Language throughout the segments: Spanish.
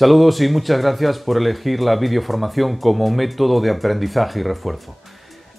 Saludos y muchas gracias por elegir la videoformación como método de aprendizaje y refuerzo.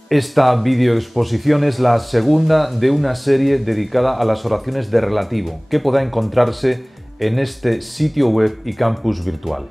Esta videoexposición es la segunda de una serie dedicada a las oraciones de relativo que podrá encontrarse en este sitio web y campus virtual.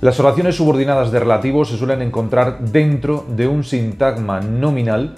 Las oraciones subordinadas de relativo se suelen encontrar dentro de un sintagma nominal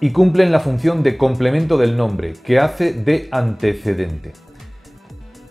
y cumplen la función de complemento del nombre, que hace de antecedente.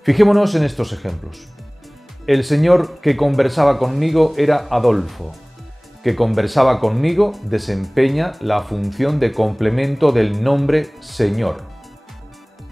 Fijémonos en estos ejemplos. El señor que conversaba conmigo era Adolfo. Que conversaba conmigo desempeña la función de complemento del nombre señor.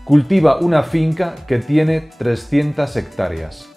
Cultiva una finca que tiene 300 hectáreas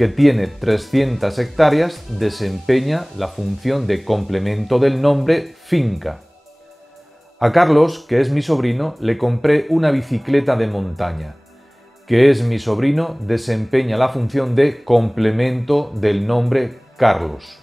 que tiene 300 hectáreas, desempeña la función de complemento del nombre finca. A Carlos, que es mi sobrino, le compré una bicicleta de montaña. Que es mi sobrino, desempeña la función de complemento del nombre Carlos.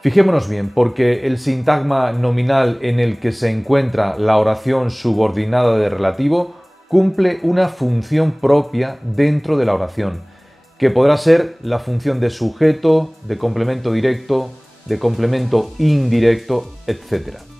Fijémonos bien, porque el sintagma nominal en el que se encuentra la oración subordinada de relativo cumple una función propia dentro de la oración que podrá ser la función de sujeto, de complemento directo, de complemento indirecto, etc.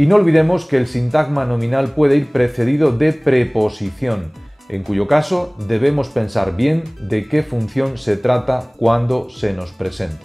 Y no olvidemos que el sintagma nominal puede ir precedido de preposición, en cuyo caso debemos pensar bien de qué función se trata cuando se nos presente.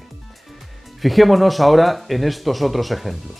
Fijémonos ahora en estos otros ejemplos.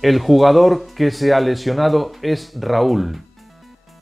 El jugador que se ha lesionado es Raúl.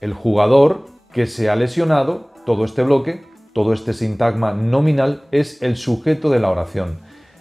El jugador que se ha lesionado, todo este bloque, todo este sintagma nominal es el sujeto de la oración.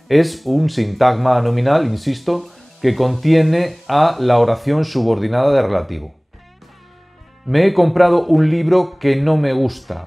Es un sintagma nominal, insisto, que contiene a la oración subordinada de relativo. Me he comprado un libro que no me gusta.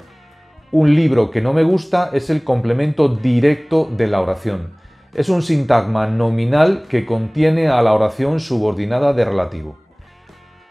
Un libro que no me gusta es el complemento directo de la oración. Es un sintagma nominal que contiene a la oración subordinada de relativo.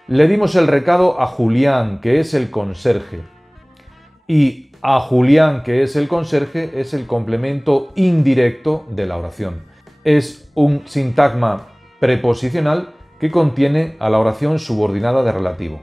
Le dimos el recado a Julián, que es el conserje. Y a Julián, que es el conserje, es el complemento indirecto de la oración. Es un sintagma preposicional que contiene a la oración subordinada de relativo.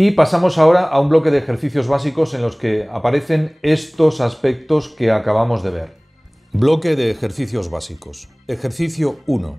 Y pasamos ahora a un bloque de ejercicios básicos en los que aparecen estos aspectos que acabamos de ver. Bloque de ejercicios básicos. Ejercicio 1.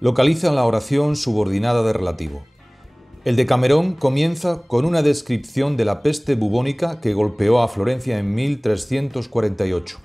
Localiza la oración subordinada de relativo. El de Camerón comienza con una descripción de la peste bubónica que golpeó a Florencia en 1348.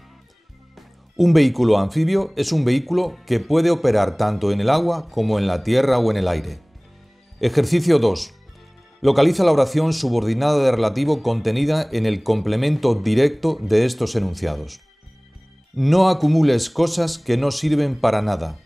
Un vehículo anfibio es un vehículo que puede operar tanto en el agua como en la tierra o en el aire. Ejercicio 2. Localiza la oración subordinada de relativo contenida en el complemento directo de estos enunciados. No acumules cosas que no sirven para nada,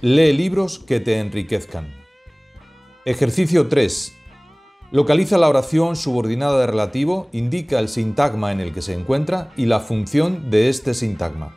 Lee libros que te enriquezcan. Ejercicio 3. Localiza la oración subordinada de relativo, indica el sintagma en el que se encuentra y la función de este sintagma.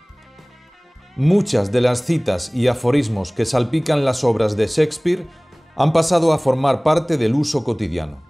Muchas de las citas y aforismos que salpican las obras de Shakespeare han pasado a formar parte del uso cotidiano.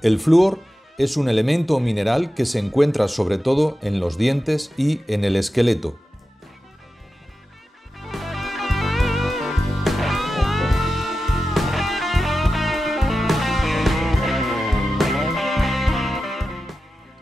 El flúor es un elemento mineral que se encuentra sobre todo en los dientes y en el esqueleto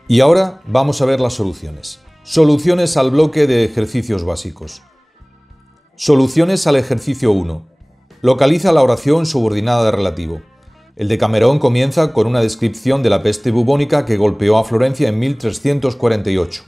Y ahora vamos a ver las soluciones. Soluciones al bloque de ejercicios básicos. Soluciones al ejercicio 1. Localiza la oración subordinada de relativo. El de Camerón comienza con una descripción de la peste bubónica que golpeó a Florencia en 1348.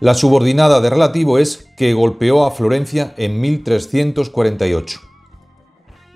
La subordinada de relativo es que golpeó a Florencia en 1348.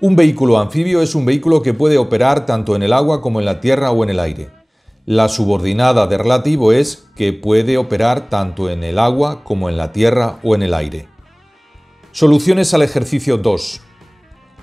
Un vehículo anfibio es un vehículo que puede operar tanto en el agua como en la tierra o en el aire. La subordinada de relativo es que puede operar tanto en el agua como en la tierra o en el aire. Soluciones al ejercicio 2.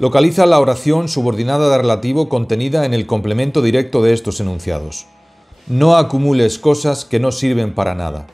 Localiza la oración subordinada de relativo contenida en el complemento directo de estos enunciados. No acumules cosas que no sirven para nada.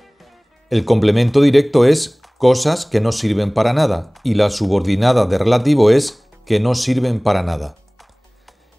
El complemento directo es cosas que no sirven para nada y la subordinada de relativo es que no sirven para nada.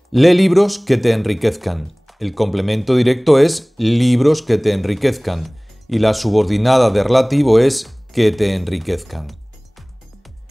Lee libros que te enriquezcan. El complemento directo es libros que te enriquezcan y la subordinada de relativo es que te enriquezcan.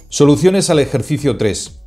Soluciones al ejercicio 3.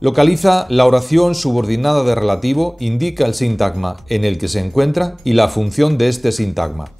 Localiza la oración subordinada de relativo, indica el sintagma en el que se encuentra y la función de este sintagma.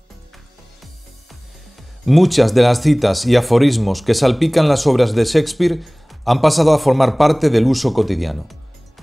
Muchas de las citas y aforismos que salpican las obras de Shakespeare han pasado a formar parte del uso cotidiano.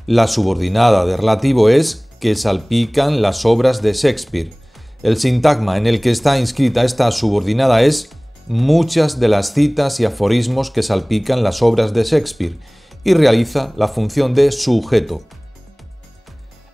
La subordinada de relativo es que salpican las obras de Shakespeare. El sintagma en el que está inscrita esta subordinada es muchas de las citas y aforismos que salpican las obras de Shakespeare y realiza la función de sujeto.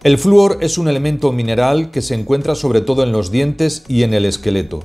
El flúor es un elemento mineral que se encuentra sobre todo en los dientes y en el esqueleto.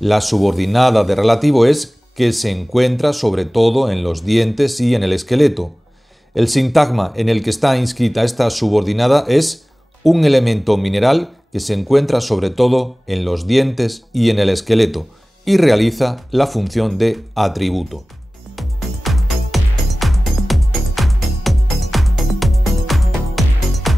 La subordinada de relativo es que se encuentra sobre todo en los dientes y en el esqueleto. El sintagma en el que está inscrita esta subordinada es un elemento mineral que se encuentra sobre todo en los dientes y en el esqueleto y realiza la función de atributo.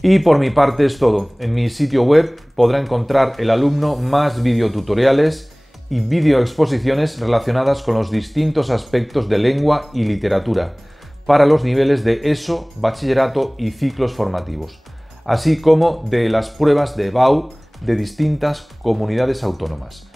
Y por mi parte es todo. En mi sitio web podrá encontrar el alumno más videotutoriales y videoexposiciones relacionadas con los distintos aspectos de lengua y literatura para los niveles de ESO, bachillerato y ciclos formativos, así como de las pruebas de BAU de distintas comunidades autónomas.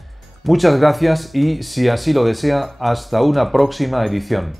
Muchas gracias y, si así lo desea, hasta una próxima edición.